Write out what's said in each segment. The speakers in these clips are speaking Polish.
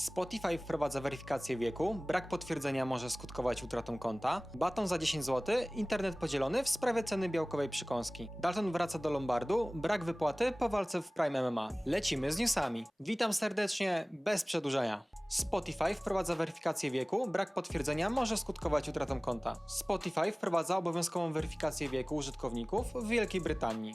Spotify wprowadza weryfikację wieku, brak potwierdzenia może skutkować utratą konta, baton za 10 zł, internet podzielony w sprawie ceny białkowej przykąski. Dalton wraca do Lombardu, brak wypłaty po walce w Prime MMA. Lecimy z newsami. Witam serdecznie, bez przedłużania. Spotify wprowadza weryfikację wieku, brak potwierdzenia może skutkować utratą konta. Spotify wprowadza obowiązkową weryfikację wieku użytkowników w Wielkiej Brytanii.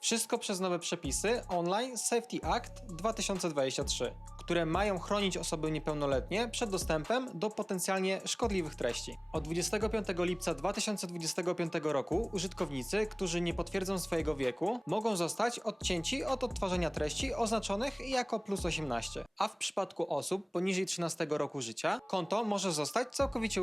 Wszystko przez nowe przepisy Online Safety Act 2023, które mają chronić osoby niepełnoletnie przed dostępem do potencjalnie szkodliwych treści. Od 25 lipca 2025 roku użytkownicy, którzy nie potwierdzą swojego wieku, mogą zostać odcięci od odtwarzania treści oznaczonych jako plus 18, a w przypadku osób poniżej 13 roku życia konto może zostać całkowicie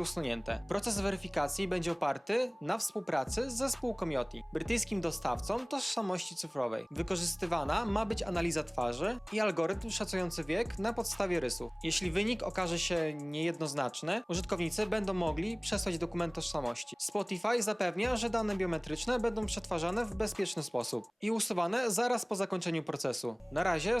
usunięte. Proces weryfikacji będzie oparty na współpracy z zespół Comioti, brytyjskim dostawcą tożsamości cyfrowej. Wykorzystywana ma być analiza twarzy i algorytm szacujący wiek na podstawie rysów. Jeśli wynik okaże się niejednoznaczny, użytkownicy będą mogli przesłać dokument tożsamości. Spotify zapewnia, że dane biometryczne będą przetwarzane w bezpieczny sposób i usuwane zaraz po zakończeniu procesu. Na razie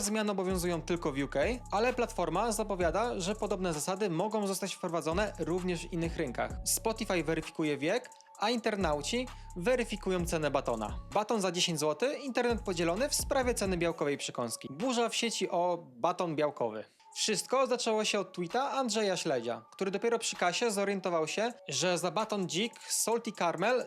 zmiany obowiązują tylko w UK, ale platforma zapowiada, że podobne zasady mogą zostać wprowadzone również w innych rynkach. Spotify weryfikuje wiek, a internauci weryfikują cenę batona. Baton za 10 zł, internet podzielony w sprawie ceny białkowej przekąski. Burza w sieci o baton białkowy. Wszystko zaczęło się od tweeta Andrzeja Śledzia, który dopiero przy kasie zorientował się, że za baton dzik Salty Caramel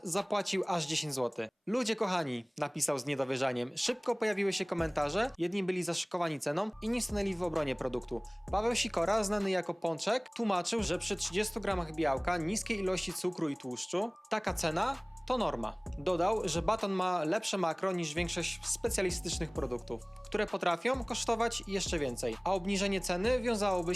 zapłacił aż 10 zł. Ludzie kochani, napisał z niedowierzaniem. Szybko pojawiły się komentarze, jedni byli zaszokowani ceną, inni stanęli w obronie produktu. Paweł Sikora, znany jako Pączek, tłumaczył, że przy 30 gramach białka, niskiej ilości cukru i tłuszczu, taka cena to norma. Dodał, że baton ma lepsze makro niż większość specjalistycznych produktów, które potrafią kosztować jeszcze więcej, a obniżenie ceny wiązałoby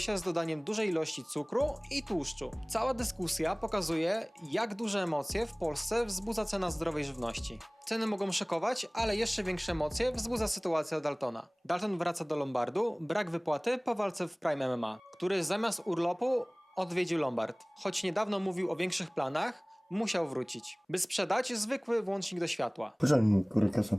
się z dodaniem dużej ilości cukru i tłuszczu. Cała dyskusja pokazuje, jak duże emocje w Polsce wzbudza cena zdrowej żywności. Ceny mogą szokować, ale jeszcze większe emocje wzbudza sytuacja Daltona. Dalton wraca do Lombardu, brak wypłaty po walce w Prime MMA, który zamiast urlopu odwiedził Lombard. Choć niedawno mówił o większych planach, musiał wrócić, by sprzedać zwykły włącznik do światła. Pożarny, kurę kasę.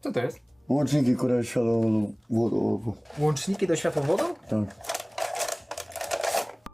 Co to jest? Łączniki, które światło wodą. Łączniki do światłowodu? Tak.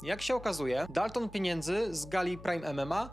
Jak się okazuje, Dalton pieniędzy z gali Prime MMA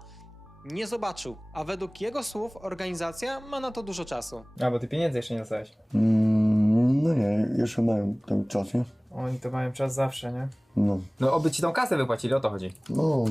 nie zobaczył, a według jego słów organizacja ma na to dużo czasu. A, bo ty pieniędzy jeszcze nie dostałeś. Mm, no nie, jeszcze mają tam czas, nie? Oni to mają czas zawsze, nie? No. No oby ci tą kasę wypłacili, o to chodzi. No.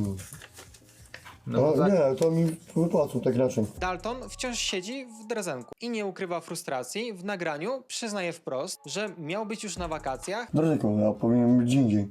No, No, to tak. nie, to mi wypłacą tak raczej. Dalton wciąż siedzi w drezenku i nie ukrywa frustracji. W nagraniu przyznaje wprost, że miał być już na wakacjach, Dlaczego? Ja powinien być gdzie indziej.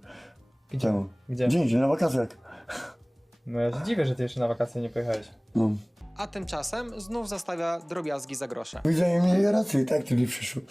Gdzie? Temu. Gdzie? Gdzie indziej, na wakacjach. No ja się dziwię, że ty jeszcze na wakacje nie pojechałeś. No. a tymczasem znów zastawia drobiazgi za grosze. Widzę, mieli rację i tak tutaj przyszło.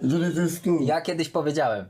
Tutaj to jest tu. Ja kiedyś powiedziałem,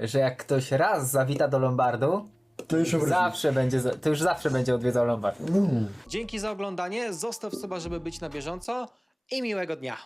że jak ktoś raz zawita do Lombardu, To wróci. zawsze będzie, to już zawsze będzie odwiedzał Lombard. No. Dzięki za oglądanie, zostaw suba, żeby być na bieżąco i miłego dnia.